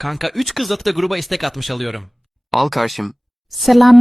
Kanka 3 kızla da gruba istek atmış alıyorum. Al karşım. Selam.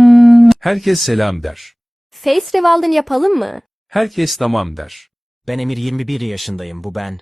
Herkes selam der. Face Revolving yapalım mı? Herkes tamam der. Ben Emir 21 yaşındayım bu ben.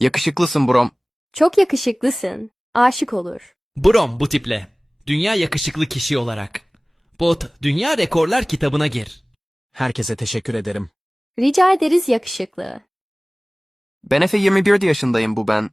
Yakışıklısın brom. Çok yakışıklısın. Aşık olur. Brom bu tiple. Dünya yakışıklı kişi olarak. Bot, Dünya Rekorlar kitabına gir. Herkese teşekkür ederim. Rica ederiz yakışıklı. Ben Efe 21 yaşındayım bu ben.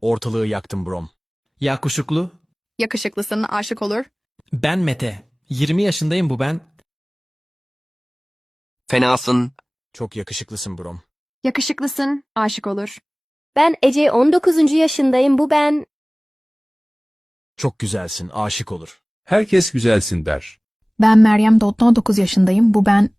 Ortalığı yaktım brom. Yakuşuklu. Yakışıklısın, aşık olur. Ben Mete. 20 yaşındayım bu ben. Fenasın. Çok yakışıklısın brom. Yakışıklısın, aşık olur. Ben Ece 19. yaşındayım bu ben. Çok güzelsin, aşık olur. Herkes güzelsin der. Ben Meryem Dotto 19 yaşındayım. Bu ben.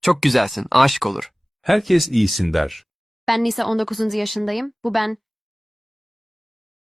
Çok güzelsin. Aşık olur. Herkes iyisin der. Ben Nisa 19. yaşındayım. Bu ben.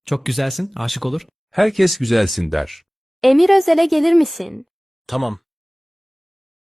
Çok güzelsin, aşık olur. Herkes güzelsin der. Emir Özel'e gelir misin? Tamam,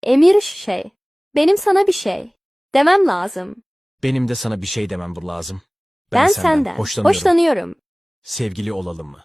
Emir şey. Benim sana bir şey. Demem lazım. benim de sana bir şey demem bu lazım. Ben, senden, hoşlanıyorum. hoşlanıyorum. Sevgili olalım mı?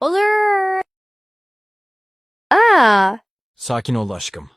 Olur. Aa, Sakin ol aşkım.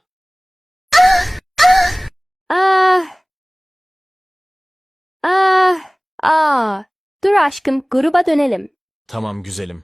Ah. Dur aşkım, gruba dönelim. Tamam güzelim.